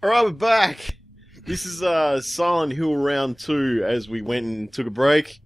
All right, we're back. This is uh, Silent Hill round two as we went and took a break.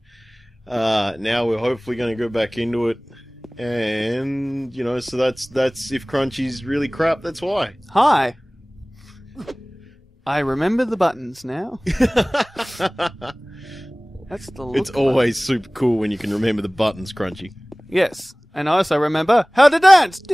Uh, now we're hopefully going to go back into it. And, you know, so that's, that's, if Crunchie's really crap, that's why. Hi. I remember the buttons now. That's the look. it's always super cool when you can remember the buttons, Crunchie. Yes. And I also remember how to dance.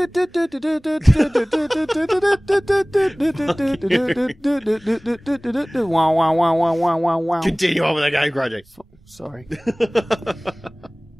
Continue on with the game, Crunchie. Sorry.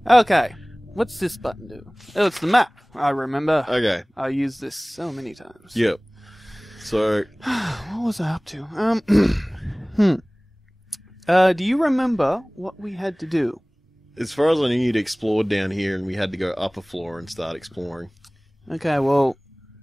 Okay. What's this button do? Oh, it's the map. I remember. okay, I used this so many times. yep. So, What was I up to? Um, hmm. Uh, do you remember what we had to do? As far as I knew, you'd explored down here and we had to go up a floor and start exploring. Okay, well,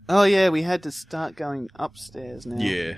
oh yeah, we had to start going upstairs now. Yeah.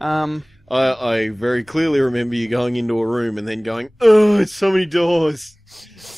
Um, I, I very clearly remember you going into a room and then going, oh, it's so many doors.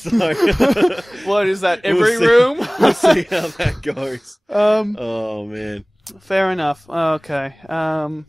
So, what is that? We'll Every see. room? we'll see how that goes. um, Oh, man. fair enough. Okay. Um,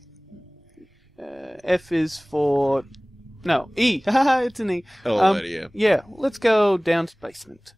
uh, F is for no E. It's an E. Oh, um, Elevator, yeah. Yeah, let's go down to basement.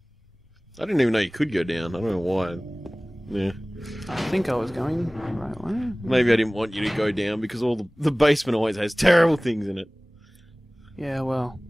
I didn't even know you could go down. I don't know why. Yeah. I think I was going the right way. Maybe I didn't want you to go down because all the, the basement always has terrible things in it. Yeah, well.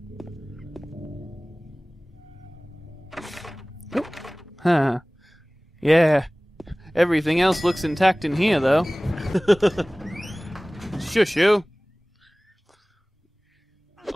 Oh. Huh. Yeah. Everything else looks intact in here, though. Shush you.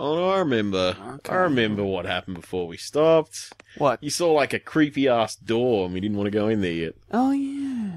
Oh, no, I remember. Okay. I remember what happened before we stopped. What? You saw like a creepy ass door and we didn't want to go in there yet. Oh, yeah.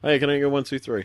Hey, can I go one, two, three?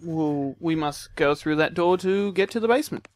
Well, we must go through that door to get to the basement.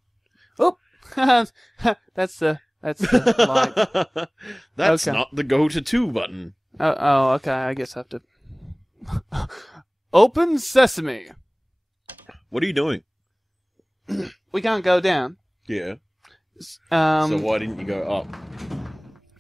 Oh! that's the. That's the light. That's Okay. not the go to two button. Oh, oh, okay. I guess I have to. Open sesame. What are you doing? We can't go down. Yeah. Um, so why didn't you go up?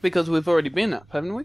because we've already been up, haven't we?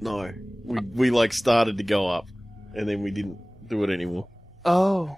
No. We we like started to go up and then we didn't do it anymore. Oh,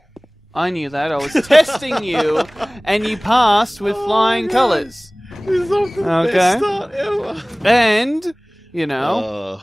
I knew that. I was testing you, and you passed with flying Oh, no. colours. This is the Okay. best start ever. And you know, Uh,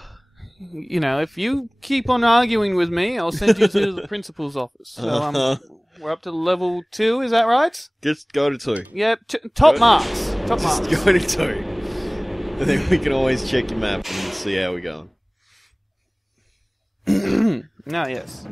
you know, if you keep on arguing with me, I'll send you to the principal's office. So um, we're up to level two. Is that right? just go to two. Yep. T- top Go- marks. Top Just marks. go to two. And then we can always check your map and see how we're going. No, yes.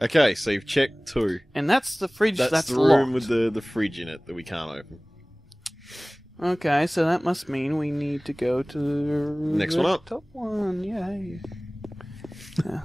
Okay, so you've checked two. And that's the fridge That's, that's, the room locked. with the, the fridge in it that we can't open. Okay, so that must mean we need to go to Next one up. Top one, yay! Yeah.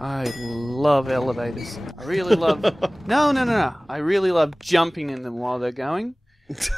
I love elevators. I really love. no, no, no, no. I really love jumping in them while they're going.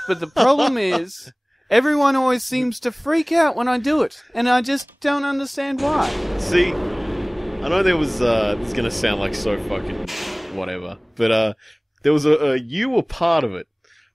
But the problem is, everyone always seems to freak out when I do it, and I just don't understand why. See, I know there was. Uh, this is gonna sound like so fucking whatever, but uh, there was a, a you were part of it.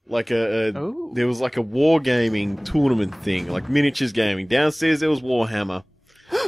Like a, a Oh. there was like a wargaming tournament thing, like miniatures gaming. Downstairs there was Warhammer,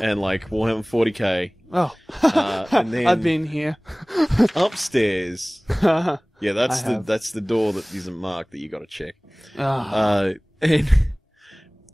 and like Warhammer 40k. Oh, Uh, and then- I've been here. Upstairs, Ah, yeah, that's I the have. that's the door that isn't marked that you got to check. Ah. Uh, and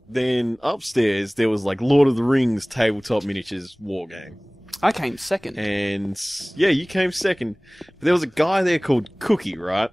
then upstairs there was like Lord of the Rings tabletop miniatures war game. I came second. And yeah, you came second. But there was a guy there called Cookie, right?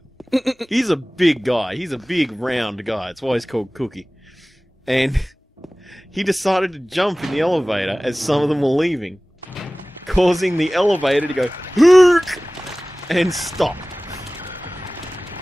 he's a big guy. He's a big round guy. That's why he's called Cookie. And he decided to jump in the elevator as some of them were leaving, causing the elevator to go "Hook!" and stop.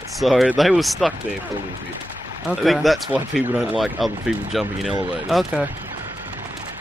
So they were stuck there for a little bit. I think that's why people don't like other people jumping in elevators. Okay.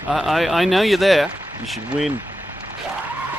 I, I I know you're there. You should win.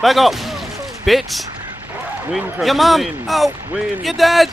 Back up, bitch. Win, Crunchie, Your mum. Win. Oh, win. Your dad.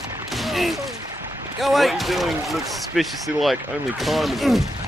Go What away. you doing looks suspiciously like only kind of.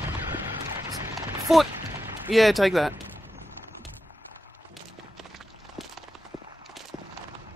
Foot. Yeah, take that.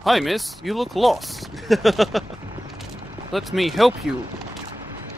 Hi, miss. You look lost. Let me help you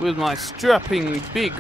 with my strapping big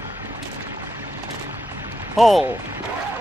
pole.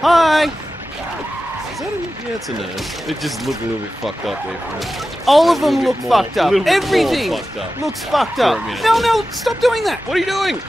Hi! Is that a, yeah, it's a nurse. It just looked a little bit fucked up there for. All of them look more- fucked up. little bit more Everything fucked up. looks fucked up. No, no, stop doing that. What are you doing?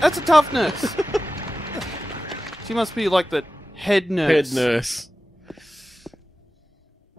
That's a tough nurse. she must be like the head nurse. Head nurse.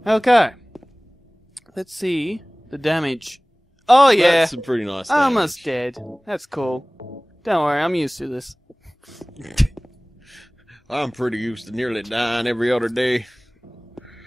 Okay. Let's see the damage. Oh yeah, That's some pretty nice damage. almost dead. That's cool. Don't worry, I'm used to this. I'm pretty used to nearly dying every other day.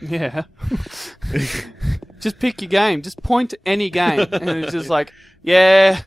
Yeah. just pick your game. Just point to any game, and it's just like, yeah,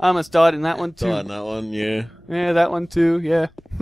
I almost died in that one too. Died in that one, yeah. Yeah, that one too. Yeah.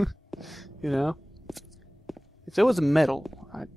you know, if there was a medal, I'd...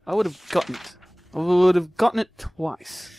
I would have gotten it. I would have gotten it twice.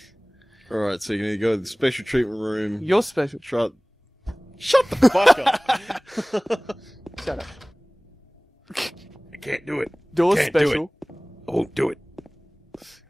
Alright, so you need to go to the special treatment room. You're special. Try. Shut the fuck up! Shut up. I can't do it. Door Can't do it. special. I won't do it.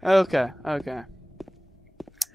Okay. Okay.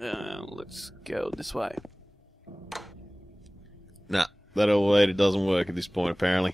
Uh, let's go this way. Nah, that elevator doesn't work at this point, apparently.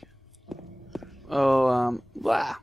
Oh, um, blah.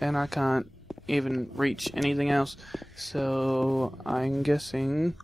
And I can't even reach anything else. So I'm guessing.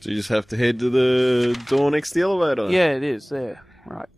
So you just have to head to the door next to the elevator. Yeah, it is there. Right.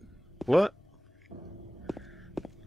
What?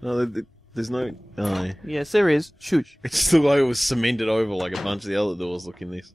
No, there- there- there's no. Oh, yeah. Yes, there is. Shush. It just looked like it was cemented over like a bunch of the other doors. Look in this.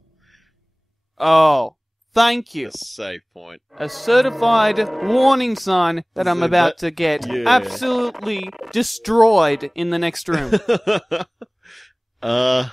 Oh, thank you. A save point. A certified warning sign that I'm about to get yeah. absolutely destroyed in the next room. uh.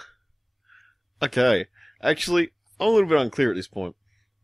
Okay. Actually, I'm a little bit unclear at this point.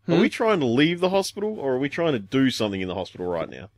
Are Hmm? we trying to leave the hospital, or are we trying to do something in the hospital right now?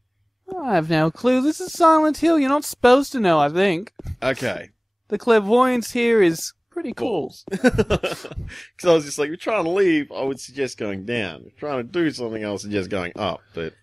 I have no clue. This is Silent Hill. You're not supposed to know, I think. Okay. The clairvoyance here is pretty cool. Because I was just like, if you're trying to leave, I would suggest going down. If you're trying to do something, I would suggest going up. But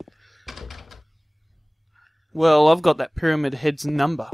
Well, I've got that pyramid head's number.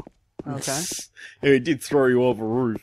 Okay. yeah, he did throw you off a roof.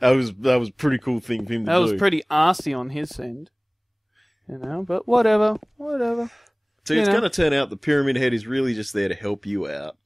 That was that was a pretty cool thing for him to That do. That was pretty arsey on his end. You know, but whatever. Whatever. So you it's know. going to turn out the pyramid head is really just there to help you out.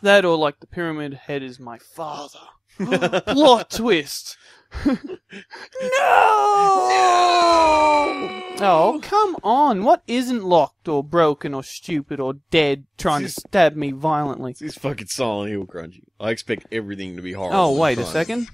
That or like the pyramid head is my father. Plot twist. no! Oh, come on. What isn't locked or broken or stupid or dead trying to stab me violently? This is fucking Silent Hill, Crunchie. I expect everything to be horrible. Oh, wait a second.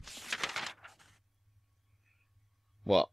What?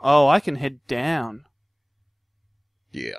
Oh, I can head down. Yeah.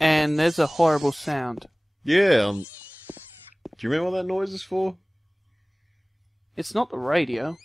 And there's a horrible sound. Yeah. Um, do you remember what that noise is for? It's not the radio.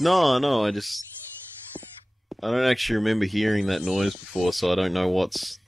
No, no. I just I don't actually remember hearing that noise before, so I don't know what's.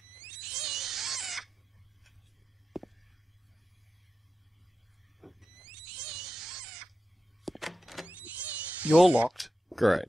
You're locked. Great.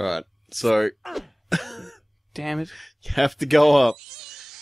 Alright, so Damn it. you have to go up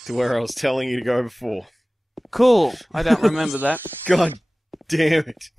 to where I was telling you to go before. Cool. I don't remember that. God damn it.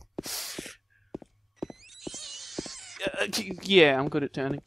Uh, yeah, I'm good at turning.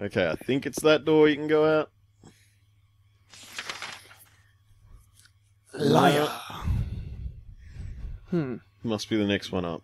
Okay, I think it's that door you can go out. Liar. Hmm. Must be the next one up.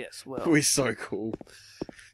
Yes, well. We're so cool.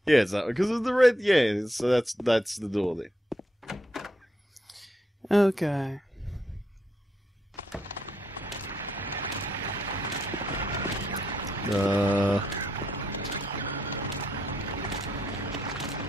Yeah, it's that because of the red. Yeah, so that's that's the door there. Okay. Uh,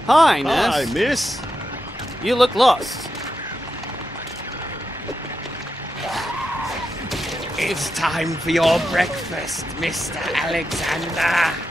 Hi, hi, miss. You look lost. It's time for your breakfast, Mr. Alexander.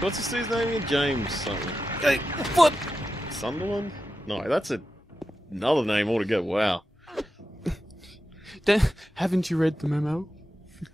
What's this dude's name again? James something. Hey, what? Sunderland? No, that's a another name altogether. Wow. Da- haven't you read the memo?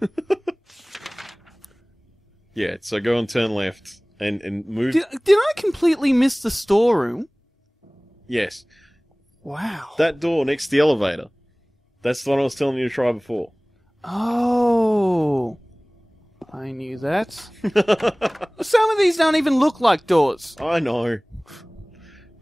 Yeah, so go and turn left and and move. Did, did I completely miss the storeroom? yes, Wow. that door next to the elevator. That's the one I was telling you to try before. Oh. I knew that. Some of these don't even look like doors. I know.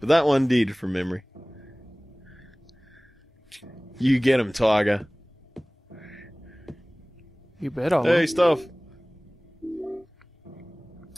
But that one did from memory. You get him, Tiger. You bet I. Hey, stuff.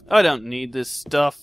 I don't need this stuff.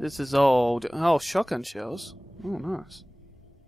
This is old. Oh, shotgun shells. Oh, nice.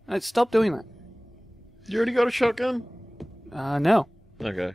Hey, stop doing that. You already got a shotgun? Uh, no. Okay.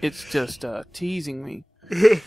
It's just, uh, teasing me.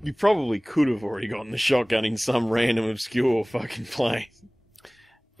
You probably could have already gotten the shotgun in some random obscure fucking place.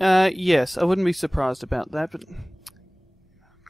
Uh, yes, I wouldn't be surprised about that, but.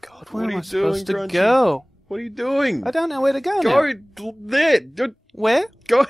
God, where What are am you I supposed doing, to go? What are you doing? I don't know where to go, now. Go there. Go- Where? Go.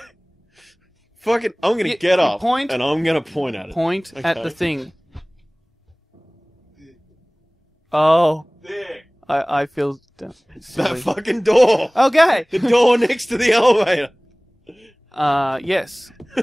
Fucking. I'm gonna You- get you up point- and I'm gonna point at it. Point at the thing. Oh, There. I, I feel d- That fucking door. Okay. The door next to the elevator. Uh, yes.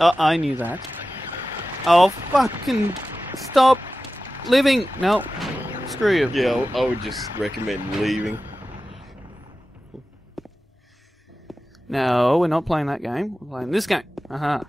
Uh, I knew that. Oh, fucking stop living. No. Screw you. yeah, I I would just recommend leaving. No, we're not playing that game. We're playing this game. Uh-huh.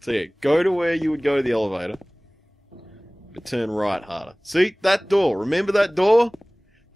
So yeah, go to where you would go to the elevator, but turn right harder. See that door? Remember that door?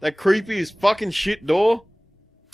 That creepy as fucking shit door?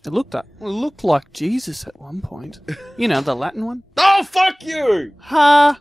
It looked up. It looked like Jesus at one point. You know, the Latin one. Oh fuck you! Ha!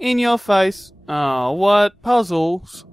In your face. Oh, what puzzles?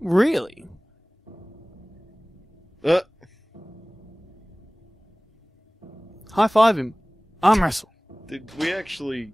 Really? Uh, High five him. Arm wrestle. did we actually?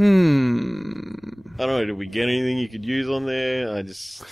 Hmm. I don't know. Did we get anything you could use on there? I just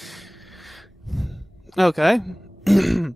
Okay.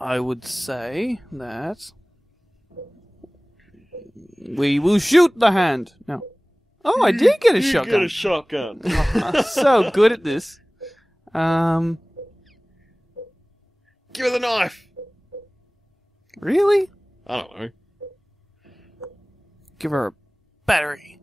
I would say that we will shoot the hand. No. Oh, I did get a you shotgun. Get a shotgun. I'm so good at this. Um, Give her the knife. really? I don't know. Give her a battery.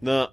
Nah.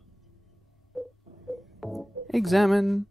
Examine.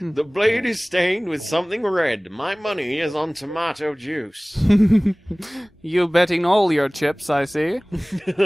The blade is stained with something red. My money is on tomato juice. you betting all your chips, I see.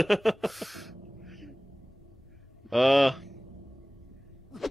uh,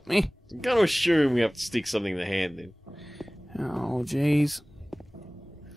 Me. I'm gonna assume we have to stick something in the hand then. Oh, jeez.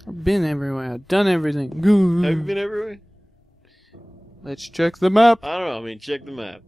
I've been everywhere, I've done everything. Have you been everywhere? Let's check the map. I don't know. I mean, check the map.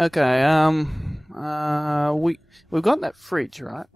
Okay, um, uh, we we've got that fridge, right?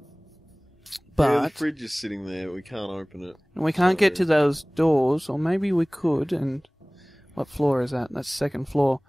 yeah, the fridge is sitting there. We can't open it. we can't get to those doors, or maybe we could. And what floor is that? That's second floor.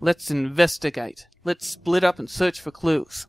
Let's investigate. Let's split up and search for clues.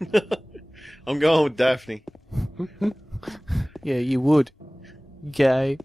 I'm going with Daphne. Yeah, you would. Gay.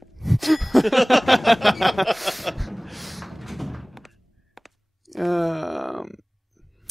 um,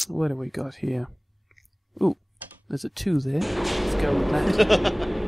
what do we got here? Ooh, there's a two there. Let's go with that.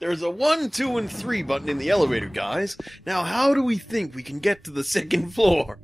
There's a one, two, and three button in the elevator, guys. Now, how do we think we can get to the second floor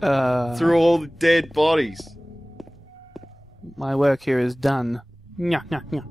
uh, through all the dead bodies? My work here is done. Nya, nya, nya.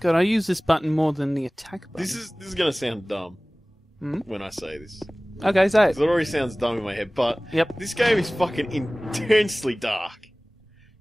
God, I use this button more than the attack button. This is this is gonna sound dumb Hmm? when I say this. okay, say it. it already sounds dumb in my head, but Yep. this game is fucking intensely dark,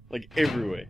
like everywhere.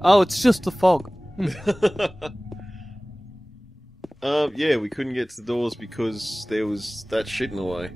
Oh, it's just the fog. um, yeah, we couldn't get to the doors because there was that shit in the way.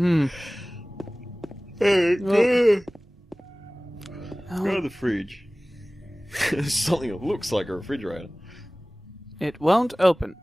Hmm. Go Oh, to the fridge. There's something that looks like a refrigerator. It won't open.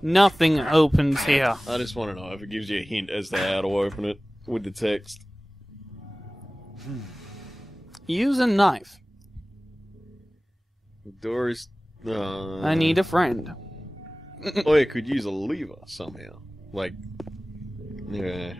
Nothing opens here. I just want to know if it gives you a hint as to how to open it with the text. Use a knife. The door is. Uh, I need a friend. Oh, yeah, could use a lever somehow. Like, Yeah.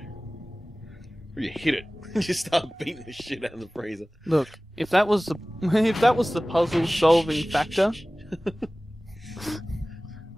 Or you hit it. you start beating the shit out of the freezer. Look, if that was the if that was the puzzle solving factor,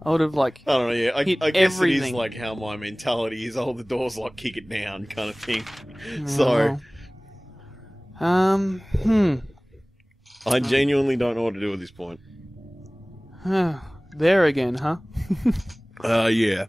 I would have like I don't know, yeah. I, I guess it everything. is like how my mentality is, oh, the door's locked, kick it down kind of thing. So. Um. Hmm. I genuinely don't know what to do at this point. there again, huh? Uh, yeah.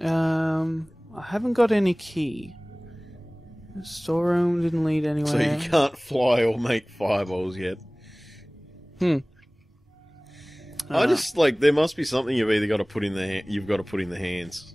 Um. I haven't got any key. The storeroom didn't lead anywhere. So you can't fly or make fireballs yet. Hmm. I Uh, just like there must be something you've either got to put in the ha- you've got to put in the hands,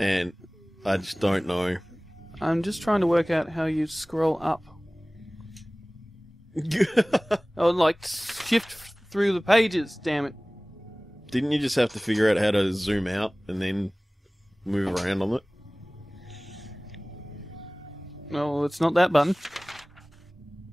and I just don't know. I'm just trying to work out how you scroll up. Oh, like shift through the pages. Damn it. Didn't you just have to figure out how to zoom out and then move around on it? No, it's not that button.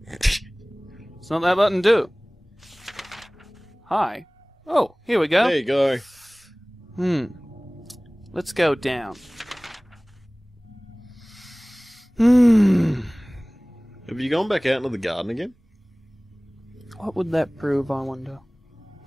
It's not that button, do. Hi. Oh, here we go. There you go. Hmm. Let's go down. Hmm. Have you gone back out into the garden again? What would that prove, I wonder?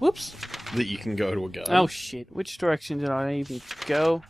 Whoops. That you can go to a garden. Oh shit. Which direction did I even go?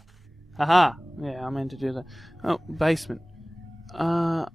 Aha. Yeah, I meant to do that. Oh, basement. Uh,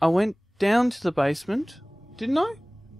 I went down to the basement, didn't I?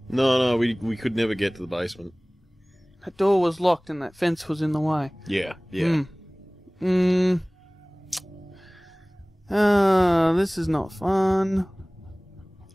No, no, we we could never get to the basement. That door was locked and that fence was in the way. Yeah, yeah. Hmm. Hmm. Uh, this is not fun.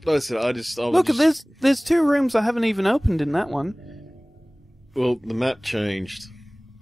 Like I said, I just I Look, just, there's there's two rooms I haven't even opened in that one. Well, the map changed.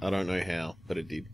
I don't know how, but it did.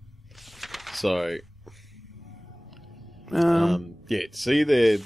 So, Um, um, yeah. See, they're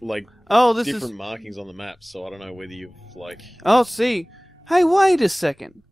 like oh, this different is. markings on the map. So I don't know whether you've like. Oh, see. Hey, wait a second.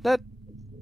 That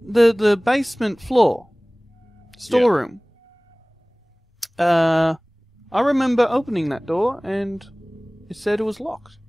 the the basement floor storeroom. Uh, I remember opening that door and it said it was locked.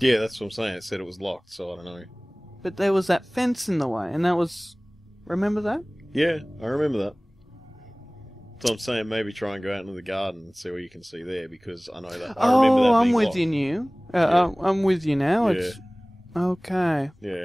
Yeah, that's what I'm saying. It said it was locked, so I don't know. But there was that fence in the way, and that was. Remember that? Yeah, I remember that. So I'm saying maybe try and go out into the garden and see what you can see there because I know that. I remember that oh, I'm being with locked. you. Uh, Yeah. uh, I'm with you now. It's okay. Yeah,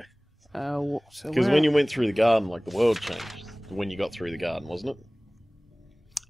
Uh, wh- so because where- when you went through the garden, like the world changed when you got through the garden, wasn't it?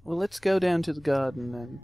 well, let's go down to the garden then.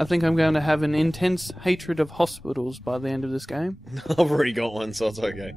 I think I'm going to have an intense hatred of hospitals by the end of this game. I've already got one, so it's okay.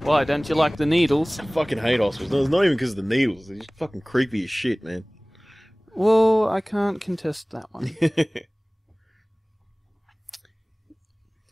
Why don't you like the needles? I fucking hate hospitals. No, it's not even because of the needles. They're just fucking creepy as shit, man. Well, I can't contest that one,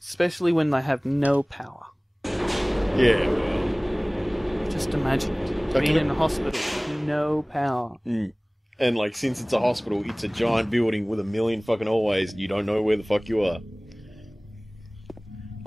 especially when they have no power. yeah. well, Just imagine it. Being in a hospital with no power. mm. And like, since it's a hospital, it's a giant building with a million fucking hallways, and you don't know where the fuck you are.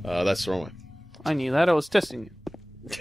Uh, that's the wrong way. I knew that. I was testing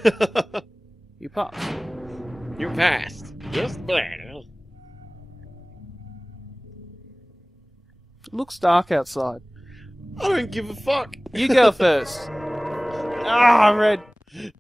you. You passed. you passed. Just bad. Looks dark outside. I don't give a fuck. You go first. ah, red.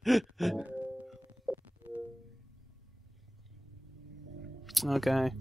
Okay.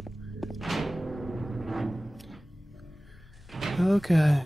Okay.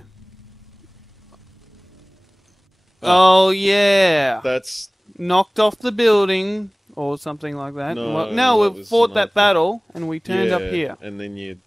Uh, oh yeah, That's knocked off the building or something like that. No, well, no, that we was fought another that battle and we turned up here. and then you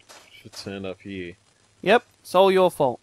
turned up here. Yep, it's all your fault.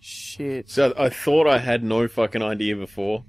Shit. So I thought I had no fucking idea before.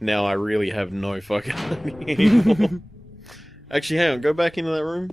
Now I really have no fucking idea anymore. Actually, hang on. Go back into that room.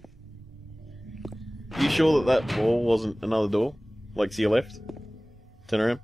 You sure that that wall wasn't another door? Like to your left? Turn around.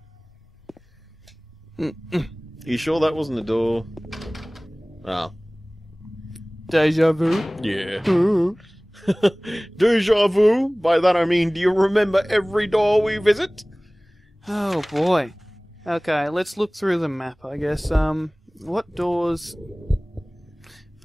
You sure that wasn't a door? Ah, Deja vu. yeah. Deja vu? By that I mean, do you remember every door we visit? Oh boy. Okay, let's look through the map. I guess. Um, what doors?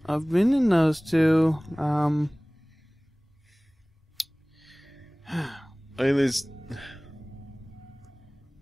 I've been in those two. Um, I mean, there's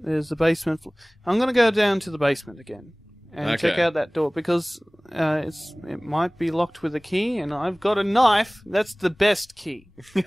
There's the basement. I'm gonna go down to the basement again and check out that door because uh, it's it might be locked with a key, and I've got a knife. That's the best key, you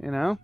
know.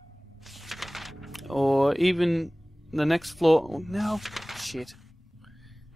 Or even the next floor. oh, No, shit.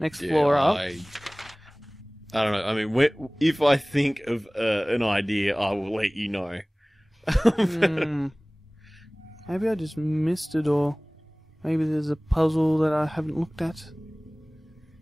Next Yeah, floor up. I, I don't know. I mean, if I think of uh, an idea, I will let you know. Hmm. Maybe I just missed it, or maybe there's a puzzle that I haven't looked at.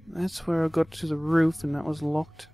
That's where I got to the roof and that was locked.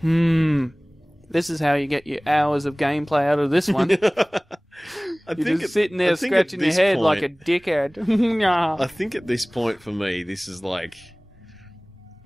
Hmm. This is how you get your hours of gameplay out of this one. I You're think just at- sitting I there think at scratching your this head like a dickhead. I think at this point for me, this is like.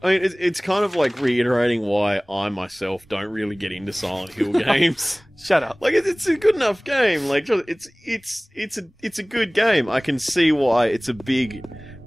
I mean, it's, it's kind of like reiterating why I myself don't really get into Silent Hill games. Shut up. like, it- it's a good enough game. Like, it's it's it's a it's a good game. I can see why it's a big,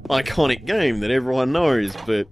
iconic game that everyone knows. But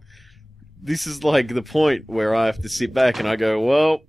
this is like the point where I have to sit back and I go, well,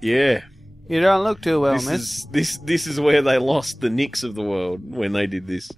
yeah, You don't look too well, this miss. is this this is where they lost the Nicks of the world when they did this.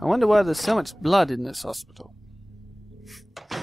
I wonder why there's so much blood in this hospital.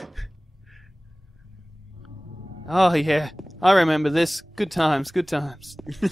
Oh, yeah. I remember this. Good times, good times.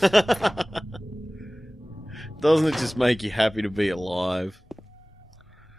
Doesn't it just make you happy to be alive?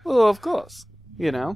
Well, of course. You know.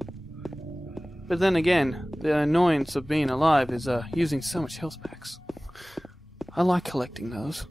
But then again, the annoyance of being alive is uh, using so much health packs. I like collecting those.